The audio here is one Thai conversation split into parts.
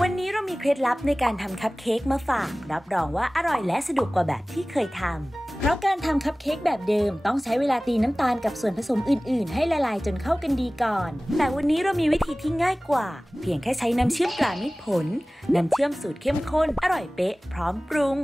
วันนี้เรามีเคล็ดลับในการทำคัพเค้กมาฝาก รับรองว่าอร่อยและสะดวกกว่าแบบที่เคยทำ เพราะการทำคัพเค้กแบบเดิม ต้องใช้เวลาตีน้ำตาลกับส่วนผสมอื่น ๆ ให้ละลายจนเข้ากันดีก่อน แต่วันนี้เรามีวิธีที่ง่ายกว่า เพียงแค่ใช้น้ำเชื่อมปลามิตรผล น้ำเชื่อมสูตรเข้มข้น อร่อยเป๊ะ พร้อมปรุง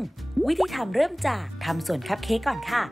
วิธีทำเริ่มจากทำส่วนคัพเค้กก่อนค่ะ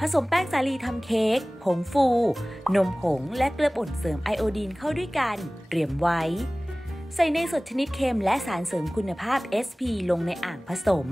ผสมแป้งสาลีทำเค้ก ผงฟู นมผง และเกลือป่นเสริมไอโอดีนเข้าด้วยกัน เตรียมไว้ ใส่เนยสดชนิดเค็มและสารเสริมคุณภาพ SP ลงในอ่างผสม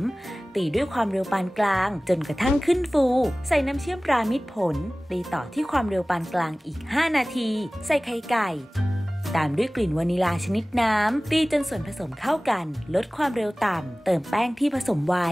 ตีด้วยความเร็วปานกลาง จนกระทั่งขึ้นฟู ใส่น้ำเชื่อมปลามิตรผล ตีต่อที่ความเร็วปานกลางอีก 5 นาที ใส่ไข่ไก่ตามด้วยกลิ่นวานิลาชนิดน้ำ ตีจนส่วนผสมเข้ากัน ลดความเร็วต่ำ เติมแป้งที่ผสมไว้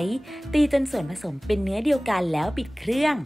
ตีจนส่วนผสมเป็นเนื้อเดียวกันแล้วปิดเครื่อง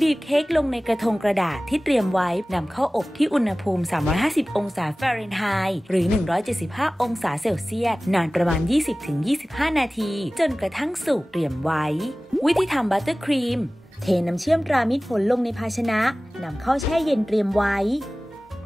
บีบเค้กลงในกระทงกระดาษที่เตรียมไว้นำเข้าอบที่อุณหภูมิ 350 องศาฟาเรนไฮต์หรือ 175 องศาเซลเซียส นานประมาณ 20-25 นาที จนกระทั่งสุกเตรียมไว้ วิธีทำบัตเตอร์ครีม เทน้ำเชื่อมตรามิตรผลลงในภาชนะนำเข้าแช่เย็นเตรียมไว้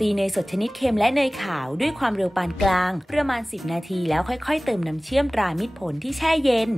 ตีเนยสดชนิดเค็มและเนยขาวด้วยความเร็วปานกลาง ประมาณ 10 นาทีแล้วค่อยๆ เติมน้ำเชื่อมตรามิตรผลที่แช่เย็น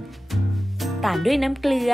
ตามด้วยน้ำเกลือ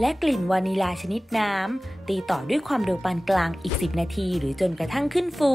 และกลิ่นวานิลาชนิดน้ำ ตีต่อด้วยความเร็วปานกลางอีก 10 นาที หรือจนกระทั่งขึ้นฟู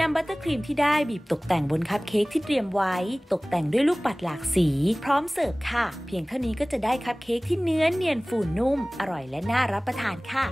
นำบัตเตอร์ครีมที่ได้บีบตกแต่งบนคัพเค้กที่เตรียมไว้ ตกแต่งด้วยลูกปัดหลากสี พร้อมเสิร์ฟค่ะ เพียงเท่านี้ก็จะได้คัพเค้กที่เนื้อเนียนฟูนุ่ม อร่อยและน่ารับประทานค่ะ